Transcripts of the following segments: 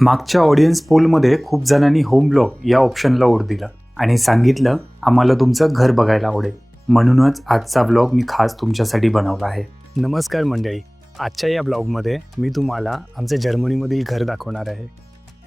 मागच्या ऑडियन्स पोलमध्ये खूप जणांनी होम ब्लॉग या ऑप्शनला ओढ दिला. आणि सांगितलं आम्हाला तुमचं घर बघायला आवडेल. म्हणूनच आजचा ब्लॉग मी खास तुमच्यासाठी बनवला आहे. नमस्कार मंडळी. आजच्या या ब्लॉगमध्ये मी तुम्हाला आमचे जर्मनीमधील घर दाखवणार आहे.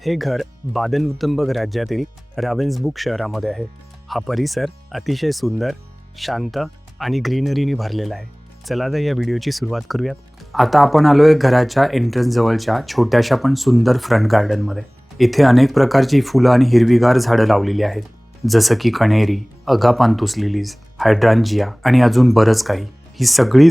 हे घर बादन वुतंबर्ग राज्यातील रावेन्सबुक शहरामध्ये आहे. हा परिसर अतिशय सुंदर शांत आणि ग्रीनरीने भरलेला आहे. चला तर या व्हिडिओची सुरुवात करूयात. आता आपण आलोय घराच्या एंट्रन्स जवळच्या छोट्याशा पण सुंदर फ्रंट गार्डनमध्ये इथे अनेक प्रकारची फुलं आणि हिरवीगार झाडं लावलेली आहेत. जसं की कणेरी अगापांतुस लिलीज हायड्रांजिया आणि अजून बरंच काही. ही सगळी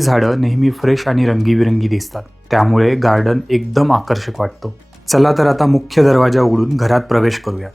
झाडं नेहमी फ्रेश आणि रंगीबिरंगी दिसतात. त्यामुळे गार्डन एकदम आकर्षक वाटतो. चला तर आता मुख्य दरवाजा उघडून घरात प्रवेश करूया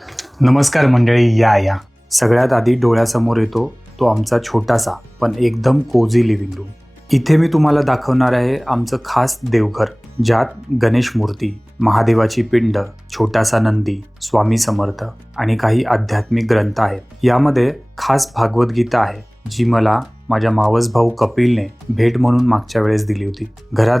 नमस्कार मंडळी या या. सगळ्यात आधी डोळ्यासमोर येतो तो आमचा छोटासा पण एकदम कोझी लिव्हिंग रूम इथे मी तुम्हाला दाखवणार आहे आमचं खास देवघर ज्यात गणेश मूर्ती महादेवाची पिंड छोटासा नंदी स्वामी समर्थ आणि काही आध्यात्मिक ग्रंथ आहेत. यामध्ये खास भागवद्गीता आहे जी मला माझ्या मावस भाऊ कपिलने भेट म्हणून मागच्या वेळेस दिली होती. घरात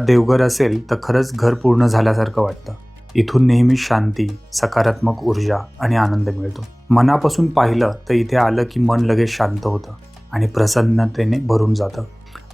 देवघर असेल तर खरंच घर पूर्ण झाल्यासारखं वाटतं. इथून नेहमी शांती सकारात्मक ऊर्जा आणि आनंद मिळतो. मनापासून पाहिलं तर इथे आलं की मन लगेच शांत होतं आणि प्रसन्नतेने भरून जातं.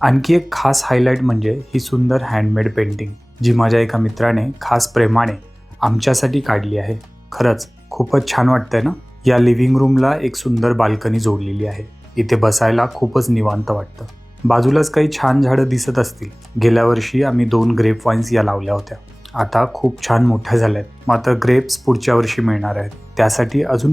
आणखी एक खास हायलाईट म्हणजे ही सुंदर हँडमेड पेंटिंग जी माझ्या एका मित्राने खास प्रेमाने आमच्यासाठी काढली आहे. खरंच खूपच छान वाटतंय ना? या लिव्हिंग रूमला एक सुंदर बाल्कनी जोडलेली आहे. इथे बसायला खूपच निवांत वाटतं. बाजूलाच काही छान झाडं दिसत असतील. गेल्या वर्षी आम्ही दोन ग्रेप वाईन्स या लावल्या होत्या. आता खूप छान मोठ्या झाल्यात. मात्र ग्रेप्स पुढच्या वर्षी मिळणार आहेत. त्यासाठी अजून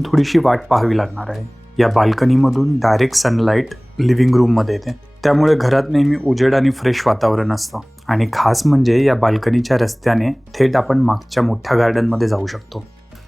थोडीशी वाट पाहावी लागणार आहे. या बाल्कनीमधून डायरेक्ट सनलाईट लिव्हिंग रूममध्ये येते. त्यामुळे घरात नेहमी उजेड आणि फ्रेश वातावरण असतं. आणि खास म्हणजे या बाल्कनीच्या रस्त्याने थेट आपण मागच्या मोठ्या गार्डनमध्ये जाऊ शकतो.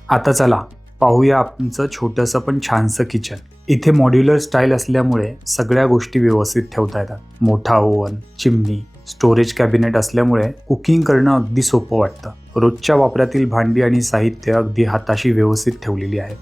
आता चला पाहूया आमचं छोटंसं पण छानसं किचन इथे मॉड्युलर स्टाईल असल्यामुळे सगळ्या गोष्टी व्यवस्थित ठेवता येतात. मोठा ओव्हन चिमणी स्टोरेज कॅबिनेट असल्यामुळे कुकिंग करणं अगदी सोपं वाटतं. रोजच्या वापरातील भांडी आणि साहित्य अगदी हाताशी व्यवस्थित ठेवलेली आहे.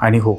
आणि हो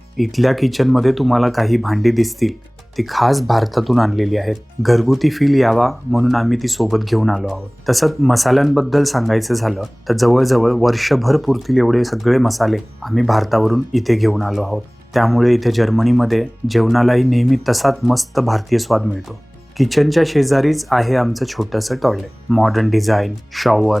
इथल्या किचनमध्ये तुम्हाला काही भांडी दिसतील. ती खास भारतातून आणलेली आहेत. घरगुती फील यावा म्हणून आम्ही ती सोबत घेऊन आलो आहोत. तसंच मसाल्यांबद्दल सांगायचं झालं तर जवळजवळ वर्षभर पुरतील एवढे सगळे मसाले आम्ही भारतावरून इथे घेऊन आलो आहोत. त्यामुळे इथे जर्मनीमध्ये जेवणालाही नेहमी तसाच मस्त भारतीय स्वाद मिळतो. किचनच्या शेजारीच आहे आमचं छोटंसं टॉयलेट मॉडर्न डिझाईन शॉवर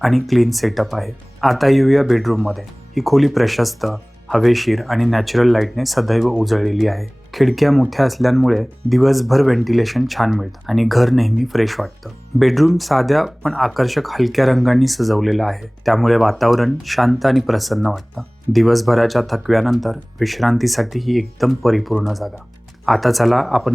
आणि क्लीन सेटअप आहे. आता येऊया बेडरूममध्ये ही खोली प्रशस्त हवेशीर आणि नॅचरल लाईटने सदैव उजळलेली आहे. खिडक्या मोठ्या असल्यामुळे दिवसभर व्हेंटिलेशन छान मिळतं आणि घर नेहमी फ्रेश वाटतं. बेडरूम साध्या पण आकर्षक हलक्या रंगांनी सजवलेलं आहे. त्यामुळे वातावरण शांत आणि प्रसन्न वाटतं. दिवसभराच्या थकव्यानंतर विश्रांतीसाठी ही एकदम परिपूर्ण जागा. आता चला आपण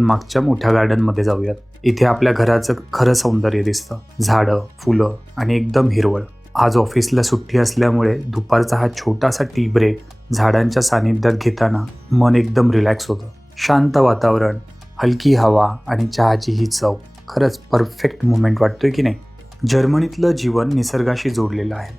मागच्या मोठ्या गार्डनमध्ये जाऊयात. इथे आपल्या घराचं खरं सौंदर्य दिसतं. झाडं फुलं आणि एकदम हिरवळ. आज ऑफिसला सुट्टी असल्यामुळे दुपारचा हा छोटासा टी ब्रेक झाडांच्या सानिध्यात घेताना मन एकदम रिलॅक्स होतं. शांत वातावरण हलकी हवा आणि चहाची ही चव. खरंच परफेक्ट मुमेंट वाटतोय की नाही? जर्मनीतलं जीवन निसर्गाशी जोडलेलं आहे.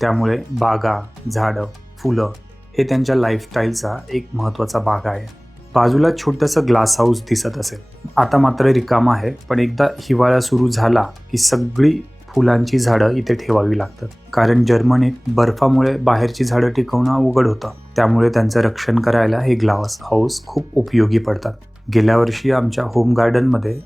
त्यामुळे बागा झाडं फुलं हे त्यांच्या लाईफस्टाईलचा एक महत्त्वाचा भाग आहे. बाजूला छोटंसं ग्लास हाऊस दिसत असेल. आता मात्र रिकामा आहे पण एकदा हिवाळा सुरू झाला की सगळी फुलांची झाडं इथे ठेवावी लागतात. कारण जर्मनीत बर्फामुळे बाहेरची झाडं टिकवणं अवघड होतं. त्यामुळे त्यांचं रक्षण करायला हे ग्लास हाऊस खूप उपयोगी पडतात. गेल्या वर्षी आमच्या होम गार्डनमध्ये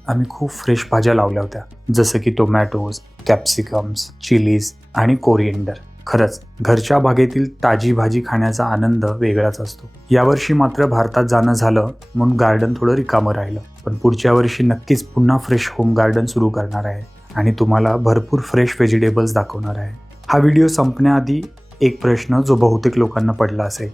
आम्ही खूप फ्रेश भाज्या लावल्या होत्या. जसं की टोमॅटोज कॅप्सिकम्स चिलीज आणि कोरिएंडर खरंच घरच्या बागेतील ताजी भाजी खाण्याचा आनंद वेगळाच असतो. यावर्षी मात्र भारतात जाणं झालं म्हणून गार्डन थोडं रिकामं राहिलं. पण पुढच्या वर्षी नक्कीच पुन्हा फ्रेश होम गार्डन सुरू करणार आहे आणि तुम्हाला भरपूर फ्रेश व्हेजिटेबल्स दाखवणार आहे. हा व्हिडिओ संपण्याआधी एक प्रश्न जो बहुतेक लोकांना पडला असेल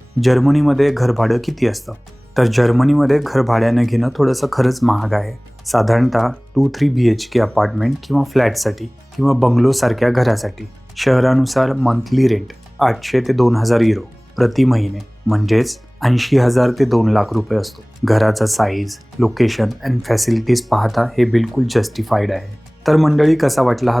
जर्मनीमध्ये घरभाडं किती असतं? तर जर्मनीमध्ये घर भाड्यानं घेणं थोडंसं खरंच महाग आहे. साधारणतः two three B H K apartment किंवा फ्लॅटसाठी किंवा बंगलोसारख्या घरासाठी. शहरानुसार मंथली रेंट आठशे ते दोन हजार युरो प्रति महिने म्हणजेच ऐंशी हजार ते दोन लाख रुपये असतो. घराचा साईज लोकेशन अँड फॅसिलिटीज पाहता हे बिलकुल जस्टिफाईड आहे. तर मंडळी कसा वाटला हा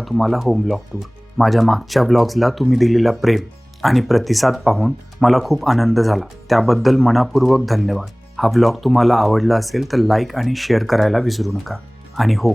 तुम्हाला होम ब्लॉग टूर माझ्या मागच्या ब्लॉग्सला तुम्ही दिलेला प्रेम आणि प्रतिसाद पाहून मला खूप आनंद झाला. त्याबद्दल मनापूर्वक धन्यवाद. हा ब्लॉग तुम्हाला आवडला असेल तर लाईक आणि शेअर करायला विसरू नका. आणि हो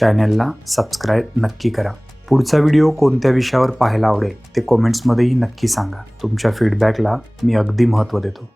चॅनलला सबस्क्राईब नक्की करा. पुढचा व्हिडिओ कोणत्या विषयावर पाहायला आवडेल ते कॉमेंट्समध्येही नक्की सांगा. तुमच्या फीडबॅकला मी अगदी महत्त्व देतो.